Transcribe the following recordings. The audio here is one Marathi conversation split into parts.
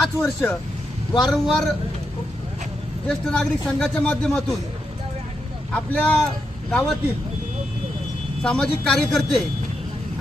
पाच वर्ष वारंवार ज्येष्ठ नागरिक संघाच्या माध्यमातून आपल्या गावातील सामाजिक कार्यकर्ते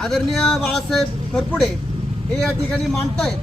आदरणीय बाळासाहेब खरपुडे हे या ठिकाणी मांडतायत.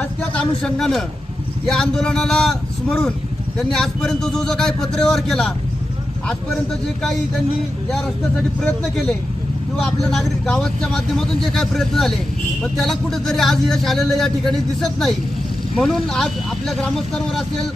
आज त्याच अनुषंगानं या आंदोलनाला स्मरून त्यांनी आजपर्यंत जो जो काही पत्रव्यवहार केला आजपर्यंत जे काही त्यांनी या रस्त्यासाठी प्रयत्न केले किंवा आपल्या नागरिक गावाच्या माध्यमातून जे काही प्रयत्न झाले पण त्याला कुठेतरी आज यश आलेलं या ठिकाणी दिसत नाही. म्हणून आज आपल्या ग्रामस्थांवर असेल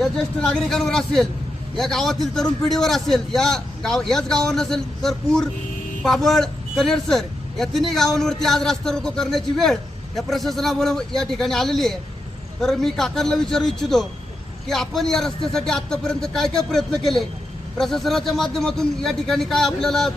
या ज्येष्ठ नागरिकांवर असेल या गावातील तरुण पिढीवर असेल या गाव याच गावावर नसेल तर पूर पाबळ कनेरसर या तिन्ही गावांवरती आज रस्ता रोको करण्याची वेळ या प्रशासनामुळे या ठिकाणी आलेली आहे. तर मी काकांना विचारू इच्छितो की आपण या रस्त्यासाठी आत्तापर्यंत काय काय प्रयत्न केले? प्रशासनाच्या माध्यमातून या ठिकाणी काय आपल्याला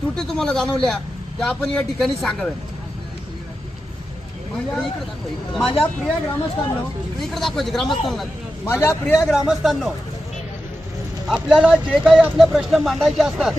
त्रुटी तुम्हाला जाणवल्या त्या आपण या ठिकाणी सांगाव्या म्हणजे माझ्या प्रिय ग्रामस्थांनो इकडे दाखवायचे ग्रामस्थांना. माझ्या प्रिय ग्रामस्थांनो आपल्याला जे काही आपले प्रश्न मांडायचे असतात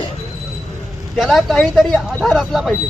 त्याला काहीतरी आधार असला पाहिजे.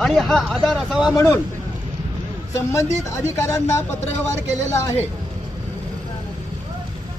आणि हा आधार असावा म्हणून संबंधित अधिकाऱ्यांना पत्रव्यवहार केलेला आहे.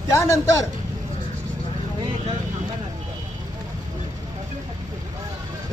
त्यानंतर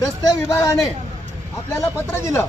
रस्ते विभागाने आपल्याला पत्र दिलं.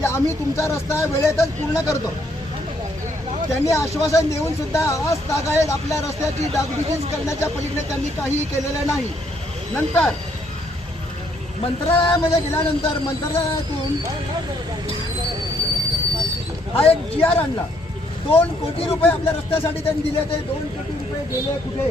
की आम्ही तुमचा रस्ता वेळेतच पूर्ण करतो. त्यांनी आश्वासन देऊन सुद्धा आज तागायत आपल्या रस्त्याची डागडुजीच करण्याच्या पलीकडे त्यांनी काहीही केलेलं नाही. नंतर मंत्रालयामध्ये गेल्यानंतर मंत्रालयातून हा एक जी आर आणला. दोन कोटी रुपये आपल्या रस्त्यासाठी त्यांनी दिले ते दोन कोटी रुपये गेले कुठे?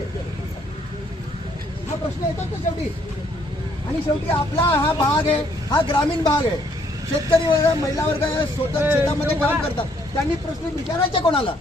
हा प्रश्न येतोच ना शेवटी. आणि शेवटी आपला हा भाग आहे हा ग्रामीण भाग आहे. शेतकरी वर्ग महिला वर्ग स्वतः शेतामध्ये काम करतात. त्यांनी प्रश्न विचारायचे कोणाला?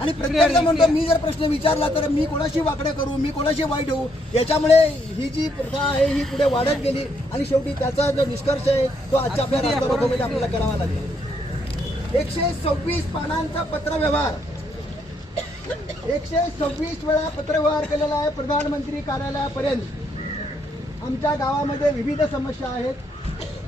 आणि प्रत्येक म्हणतो मी जर प्रश्न विचारला तर मी कोणाशी वाकडे करू? मी कोणाशी वाईट होऊ? याच्यामुळे ही जी प्रथा आहे ही पुढे वाढत गेली. आणि शेवटी त्याचा जो निष्कर्ष आहे तो आजच्या आपल्या आपल्याला करावा लागेल. एकशे सव्वीस पानांचा पत्रव्यवहार. एकशे सव्वीस वेळा पत्रव्यवहार केलेला आहे प्रधानमंत्री कार्यालयापर्यंत. आमच्या गावामध्ये विविध समस्या आहेत.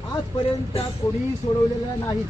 आजपर्यंत कोणीही सोडवलेल्या नाहीत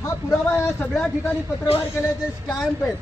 हा पुरावा या सगळ्या ठिकाणी पत्रव्यवहार केल्याचे स्कॅम्प आहेत.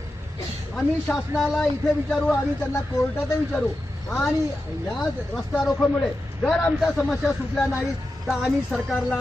आम्ही शासनाला इथे विचारू आम्ही त्यांना कोर्टातही विचारू. आणि या रस्ता रोखोमुळे जर आमच्या समस्या सुटल्या नाहीत तर आम्ही सरकारला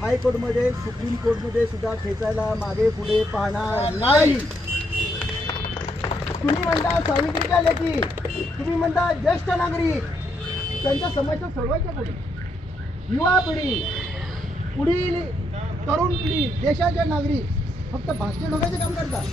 हायकोर्टमध्ये सुप्रीम कोर्टमध्ये सुद्धा खेचायला मागे पुढे पाहणार नाही. तुम्ही म्हणता सावित्रीच्या लेखी तुम्ही म्हणता ज्येष्ठ नागरिक त्यांच्या समस्या सोडवायच्या कुठे युवा पिढी पुढील तरुण पिढी देशाचे नागरिक फक्त भाषण ठोकायचे काम करतात.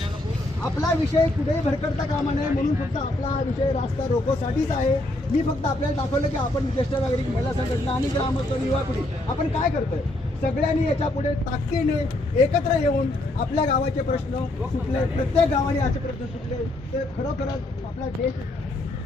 आपला विषय कुठेही भरकडता कामा नये म्हणून फक्त आपला हा विषय रास्ता रोकोसाठीच आहे. मी फक्त आपल्याला दाखवलं की आपण ज्येष्ठ नागरिक महिला संघटना आणि ग्रामस्थ युवा पिढी आपण काय करतोय? सगळ्यांनी याच्यापुढे ताकदीने एकत्र येऊन आपल्या गावाचे प्रश्न सुटले प्रत्येक गावाने असे प्रश्न सुटले. ते खरोखरच आपला देश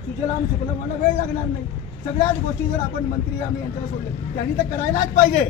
सुजलाम सुकलं व्हायला वेळ लागणार नाही. सगळ्याच गोष्टी जर आपण मंत्री आम्ही यांच्याला सोडले त्यांनी तर करायलाच पाहिजे.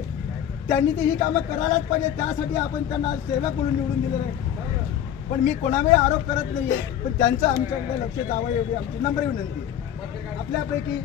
त्यांनी ते ही कामं करायलाच पाहिजे त्यासाठी आपण त्यांना सेवक म्हणून निवडून दिलेलं आहे. पण मी कोणामुळे आरोप करत नाहीये पण त्यांचं आमच्याकडे लक्ष जावं एवढी आमची नम्र विनंती आहे. आपल्यापैकी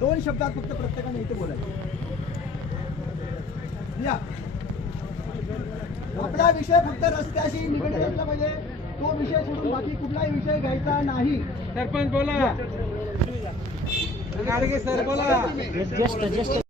दोन शब्दात फक्त प्रत्येकाने इथे बोलायचं. या. आपला विषय फक्त रस्त्याशी निगडीत असला पाहिजे. तो विषय सोडून बाकी कुठलाही विषय घ्यायचा नाही. सरपंच बोला. गाडगे सर बोला.